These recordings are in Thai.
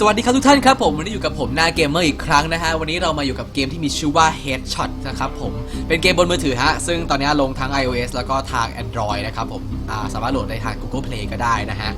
สวัสดีครับทุกท่านครับผมวันนี้อยู่กับผมนาเกมเมอร์อีกครั้งนะฮะวันนี้เรามาอยู่กับเกมที่มีชื่อว่า Headshot นะครับผมเป็นเกมบนมือถือฮะซึ่งตอนนี้ลงทั้ง iOS แล้วก็ทาง Android นะครับผมอ่าสามารถโหลดได้ทาง Google Play ก็ได้นะฮะ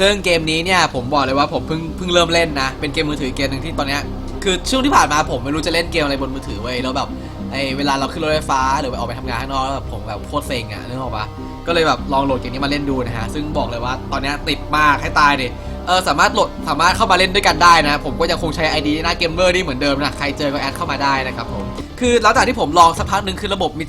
ซึ่งเกมนี้เนี่ยผมบอกเลยว่าผมเพิ่งเพิ่งเริ่มเล่นนะเป็นเกมมือถือเกมหนึ่งที่ตอนนี้คือช่วงที่ผ่านมาผมไม่รู้จะเล่นเกมอะไรบนมือถือเว้ยแล้วแบบไอเวลาเราขึ้นรถไฟฟ้าหรือไปออกไปทำงานข้างนอกแบบผมแบบโคตรเซ็งอะนึกออกปะก็เลยแบบลองโหลดเกมนี้มาเล่นดูนะฮะซึ่งบอกเลยว่าตอนนี้ติดมากให้ตายดิ เออสามารถโหลดสามารถเข้ามาเล่นด้วยกันได้นะผมก็ยังคงใช้ ID หน้าเกมเมอร์นี่เหมือนเดิมนะใครเจอก็แอดเข้ามาได้นะครับผมคือหลังจากที่ผมลองสักพักหนึ่งคือระบบมิช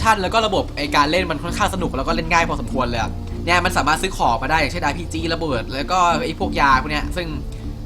ชั่นแล้วก็ระบบไอการเล่นมันค่อนข้างสนุกแล้วก็เล่นง่ายพอสมควรเลยเนี่ยมันสามารถซื้อของมาได้อย่างเช่น RPG ระเบิด แล้วก็ไอพวกยาพวกเนี้ยซึ่ง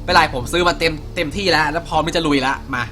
เป็นไรผมซื้อมาเต็มเต็มที่แล้ว แล้วพร้อมที่จะลุยล้วมา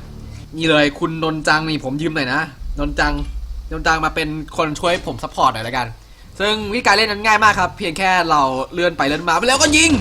นี่เลยคุณนนจังนี่ผมยืมหน่อยนะนนจังนนจังมาเป็นคนช่วยผมซัพพอร์ตหน่อยแล้วกัน ซึ่งวิธีการเล่นนั้นง่ายมากครับ เพียงแค่เราเลื่อนไปเลื่อนมาไปแล้วก็ยิง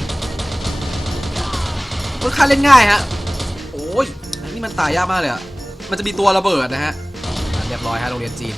ค่อนข้างเล่นง่ายฮะโอ้ยอันนี่มันตายยากมากเลยอะมันจะมีตัวระเบิดนะฮะเรียบร้อยฮะโรงเรียนจีน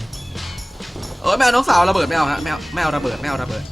เออไม่เอาน้องสาวระเบิดไม่เอาฮะไม่เอาไม่เอาระเบิดไม่เอาระเบิด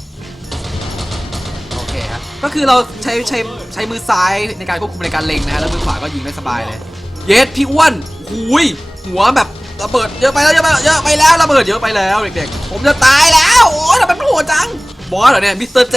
โอเคฮะก็คือเราใช้ใช้ใช้มือซ้ายในการควบคุมในการเล็งนะฮะแล้วมือขวาก็ยิงได้สบายเลย เยสพี่อ้วนหุยหัวแบบระเบิดเยอะไปแล้วเยอะไปแล้วเยอะไปแล้วระเบิดเยอะไปแล้วเด็กๆผมจะตายแล้วโอ้ยทำไมมันโหดจังบอสเหรอเนี่ยมิสเตอร์เจ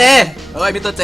เอ้ยมิสเตอร์เจ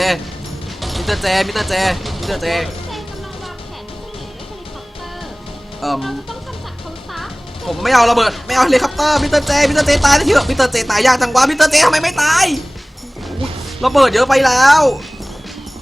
มิสเตอร์เจมิสเตอร์เจมิสเตอร์เจ เอ่มต้องกำจัดเขาซะผมไม่เอาระเบิดไม่เอาเฮลิคอปเตอร์มิสเตอร์เจมิสเตอร์เจตายได้ทีเถอะมิสเตอร์เจตายยากจังวะมิสเตอร์เจทำไมไม่ตายอุ๊ยระเบิดเยอะไปแล้ว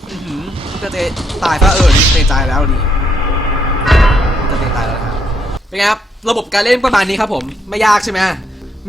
อื้อหือมิสเตอร์เจตายปะเออมิสเตอร์เจตายแล้วนี่มิสเตอร์เจตายแล้วนะครับเป็นไงครับระบบการเล่นประมาณนี้ครับผมไม่ยากใช่ไหม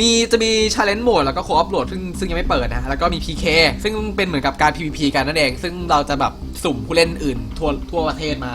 มีจะมีชาเลนจ์โหมดแล้วก็โคออฟโหลดซึ่งซึ่งยังไม่เปิดนะฮะแล้วก็มี PK ซึ่งเป็นเหมือนกับการ PVP กันนั่นเอง ซึ่งเราจะแบบสุ่มผู้เล่นอื่นทั่วทั่วประเทศมา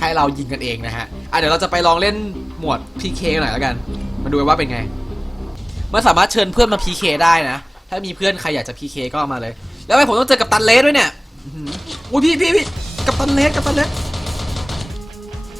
ให้เรายิงกันเองนะฮะอะเดี๋ยวเราจะไปลองเล่นหมวด PK หน่อยแล้วกัน มาดูว่าเป็นไง มันสามารถเชิญเพื่อนมา PK ได้นะ ถ้ามีเพื่อนใครอยากจะ PK ก็มาเลย แล้วไมผมต้องเจอกับตันเลสด้วยเนี่ยอุ้ยพี่พี่พี่กับตันเลสกับตันเลส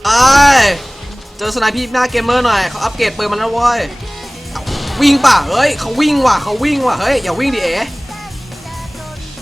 ไอ้ยเจอสไนพี่หน้าเกมเมอร์หน่อยเขาอัปเกรดปืนมาแล้วเว้ยวิ่งป่ะเฮ้ยเขาวิ่งว่ะเขาวิ่งว่ะเฮ้ยอย่าวิ่งดิเอ๋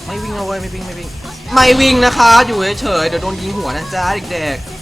ไม่วิ่งเอาเว้ยไม่วิ่งไม่วิ่งไม่วิ่งนะคะ อยู่เฉยๆเดี๋ยวโดนยิงหัวนะจ๊ะเด็กๆ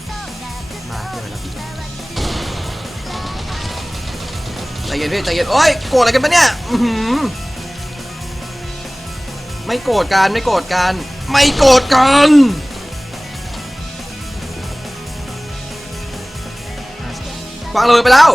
เย็นพี่ใจเย็นโอ้ยโกรธอะไรกันปะเนี่ยอื้อหือไม่โกรธกันไม่โกรธกันไม่โกรธกันวางเลยไปแล้ว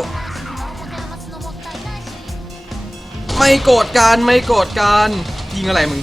ไม่โกรธกันไม่โกรธกันยิงอะไรมึง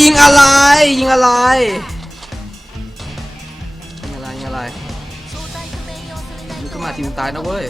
ยิงอะไรยิงอะไรยิงอะไรยิงอะไรมึงก็มาทีมตายนะเว้ย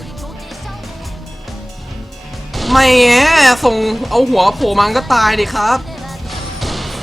ไม่แง่ส่งเอาหัวโผล่มันก็ตายดิครับ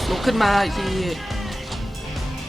ลุกขึ้นมาอีกที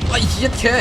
ไอ้เหี้ยแค่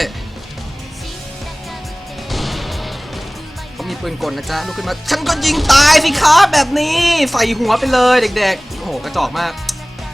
เขามีปืนกลนะจ๊ะลุกขึ้นมา ฉันก็ยิงตายสิครับแบบนี้ใส่หัวไปเลยเด็กๆ โอ้โห กระจอกมาก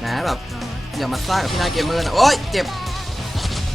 นะแบบ อย่ามาซ่ากับพี่น้าเกมเมอร์นะ โอ้ยเจ็บ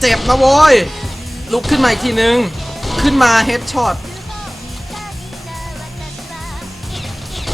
เจ็บนะโว้ย ลุกขึ้นมาอีกทีนึง ขึ้นมาเฮดช็อต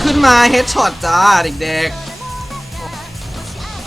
ขึ้นมาเฮดช็อตจ้าเด็ก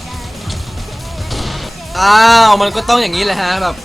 ๆ อ้าว มันก็ต้องอย่างนี้แหละฮะแบบ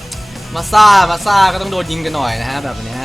มาซ่ามาซ่าก็ต้องโดนยิงกันหน่อยนะฮะแบบเนี้ย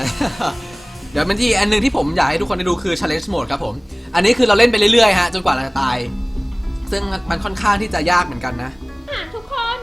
เดี๋ยวเป็นที่อันหนึงที่ผมอยากให้ทุกคนได้ดูคือ challenge mode ครับผม อันนี้คือเราเล่นไปเรื่อยๆฮะจนกว่าเราจะตาย ซึ่งมันค่อนข้างที่จะยากเหมือนกันนะทหารทุกคน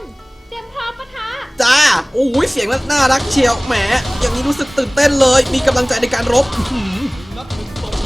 เตรียมพร้อมปะทะจ้าโอ้ยเสียงน่ารักเชียวแหมอย่างนี้รู้สึกตื่นเต้นเลย มีกำลังใจในการรบอื้อ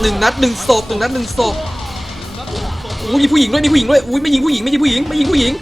หนึ่งนัดหนึ่งศพหนึ่งนัดหนึ่งศพอุ้ยมีผู้หญิงด้วยมีผู้หญิงด้วยอุ้ยไม่ยิงผู้หญิงไม่ยิงผู้หญิงไม่ยิงผู้หญิง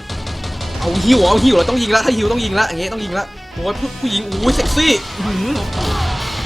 เอาหิวเอาหิวเราต้องยิงละถ้าหิวต้องยิงละอย่างเงี้ยต้องยิงละโอ้ยผู้ผู้หญิงอุ้ยเซ็กซี่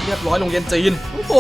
เรียบร้อยโรงเรียนจีนโอ้โห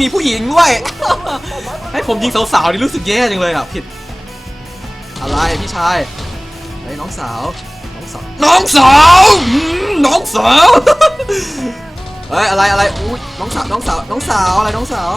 มีผู้หญิงด้วยให้ผมยิงสาวๆนี่รู้สึกแย่จังเลยอะผิด อะไรพี่ชายไอ้น้องสาวน้องสาวน้องสาวน้องสาวเฮ้ยอะไรอะไรอุ้ยน้องสาวน้องสาวน้องสาวอะไรน้องสาว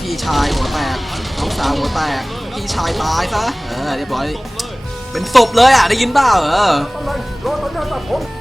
พี่ชายหัวแตกน้องสาวหัวแตกพี่ชายตายซะเออเรียบร้อย เป็นศพเลยอะได้ยินเปล่าเออ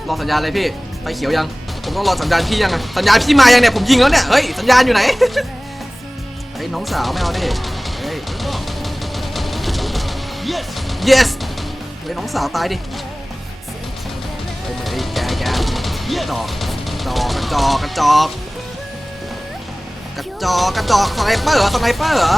รอสัญญาณเลยพี่ไฟเขียวยัง ผมต้องรอสัญญาณพี่ยังสัญญาณพี่มายังเนี่ยผมยิงแล้วเนี่ยเฮ้ยสัญญาณอยู่ไหนเฮ้ยน้องสาวไม่เอาดิเฮ้ย yes เฮ้ยน้องสาวตายดิเฮ้ยแกแกดอกจอกกระจอกกระจอก กระจอกกระจอกสไนเปอร์เหรอสไนเปอร์เหรอ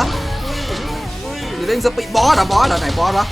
หรือเล่นสปีดบอสเหรอบอสเหรอไหนบอสวะ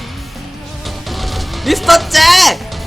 มิสเตอร์เจ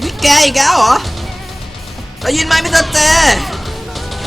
นี่แกอีกแล้วเหรอได้ยินไหมมิสเตอร์เจ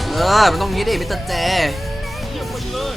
เออมันต้องงี้ดิมิสเตอร์เจ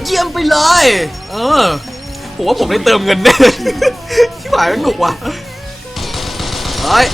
เยี่ยมไปเลย เออผมว่าผมได้เติมเงินแน่ที่หมายมันหนุกว่ะเฮ้ย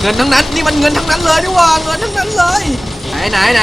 เงินทั้งนั้นนี่มันเงินทั้งนั้นเลยดีกว่าเงินทั้งนั้นเลยไหนไหนไหน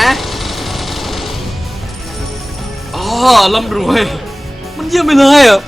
อ๋อร่ำรวย มันเยี่ยมไปเลยอะ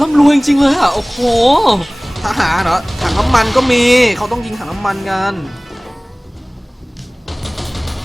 ร่ำรวยจริงๆเลยอะโอ้โหทหารเหรอถังน้ำมันก็มีเขาต้องยิงถังน้ำมันกัน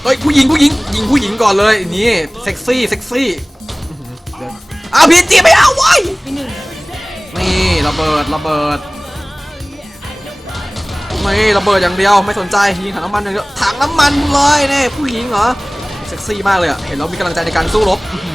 เฮ้ยผู้หญิงผู้หญิงยิงผู้หญิงก่อนเลยนี่เซ็กซี่เซ็กซี่เอาพีจีไม่เอาเว้นี่ระเบิดระเบิดไม่ระเบิดอย่างเดียวไม่สนใจยิงถังน้ำมันอย่างเดียวถังน้ำมันเลยเนี่ยผู้หญิงเหรอเซ็กซี่มากเลยอะเห็นแล้วมีกำลังใจในการสู้รบอื้อหือ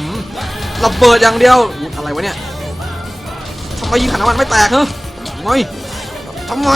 ระเบิดอย่างเดียวอุ๊ยอะไรวะเนี่ยทำไมยิงถังน้ำมันไม่แตกเหรอทำไมทำไม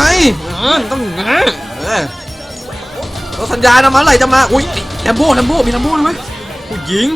เออต้องอย่างงี้เออแล้วสัญญาณนะมันไหลจะมา อุ้ยแลมโบ้แลมโบ้มีแลมโบ้ไหมผู้หญิง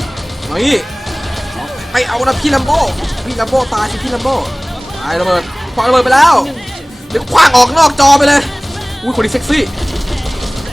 นี่ไปเอานะพี่แลมโบ้พี่แลมโบ้ตายสิพี่แลมโบ้ตายระเบิดคว้างระเบิดไปแล้ว เดี๋ยวคว้างออกนอกจอไปเลย อุ้ยคนนี้เซ็กซี่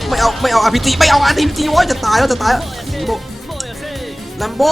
ไม่เอาไม่เอาอาร์พีจีไม่เอาอาร์พีจีโว้ยจะตายแล้วจะตายแล้วแลมโบ้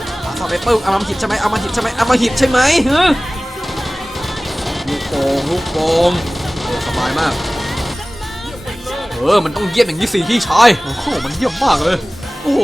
สไนเปอร์เอามาหิดใช่ไหมเอามาหิดใช่ไหมเอามาหิดใช่ไหมฮะลูกโป่งลูกโป่งโอ้สบายมาก เออ มันต้องเยี่ยมอย่างนี้สิพี่ชาย โอ้โห มันเยี่ยมมากเลย โอ้โห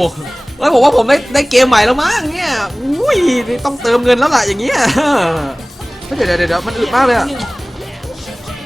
เฮ้ยผมว่าผมได้ได้เกมใหม่แล้วมั้งเนี่ย อุ้ยนี่ต้องเติมเงินแล้วล่ะอย่างเงี้ยเฮ้ยเดี๋ยวเดี๋ยวเดี๋ยวมันอึดมากเลยอะ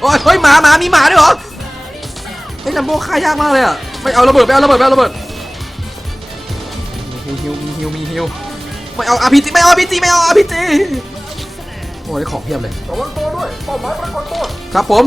โอ้ยเฮ้ยหมาหมามีหมาด้วยเหรอไอ้ยลัมโบฆ่ายากมากเลยอะไม่เอาระเบิดไม่เอาระเบิดไม่เอาระเบิดมีฮิวมีฮิวมีฮิว ไม่เอาอาร์พีจีไม่เอาอาร์พีจีไม่เอาอาร์พีจีโอ้ยของเพียบเลยระวังตัวด้วยเป้าหมายปรากฏตัวครับผม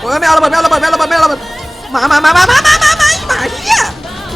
โอ้ยไม่เอาระเบิดไม่เอาระเบิดไม่เอาระเบิดไม่เอาระเบิดหมาหมาหมาหมาหมาหมาหมาหมาไอ้หมาเหี้ย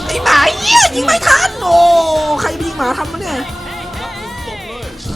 ไอ้หมาเหี้ยยิงไม่ทันโอ้ใครไปยิงหมาทันมะเนี่ย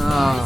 อ่า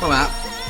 พ่อหมา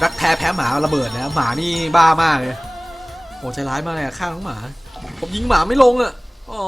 รักแท้แพ้หมาระเบิดนะหมานี่บ้ามากเลยโหใจร้ายมากเลยอะฆ่าน้องหมา ผมยิงหมาไม่ลงอะอ๋อ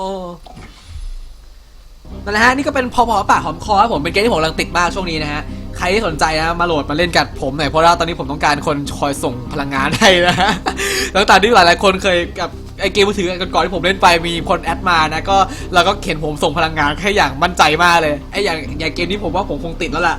นั่นแหละฮะนี่ก็เป็นพอพอปากหอมคอครับผมเป็นเกมที่ผมกำลังติดมากช่วงนี้นะฮะใครที่สนใจนะมาโหลดมาเล่นกับผมหน่อยเพราะว่าตอนนี้ผมต้องการคนคอยส่งพลังงานให้นะฮะตั้งแต่ที่หลายๆคนเคยกับไอเกมมือถือก่อนที่ผมเล่นไปมีคนแอดมานะก็เราก็เข็นผมส่งพลังงานแค่อย่างมั่นใจมากเลยไออย่างอย่างเกมนี้ผมว่าผมคงติดแล้วล่ะ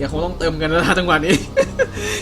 ยวคงต้องเติมกันแล้วนะจังหวะนี้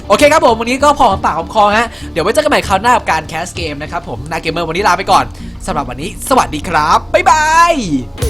โอเคครับผม วันนี้ก็พอหอมปากหอมคอฮะ เดี๋ยวไว้เจอกันใหม่คราวหน้ากับการแคสเกมนะครับผมนาเกมเมอร์วันนี้ลาไปก่อนสำหรับวันนี้ สวัสดีครับบ๊ายบาย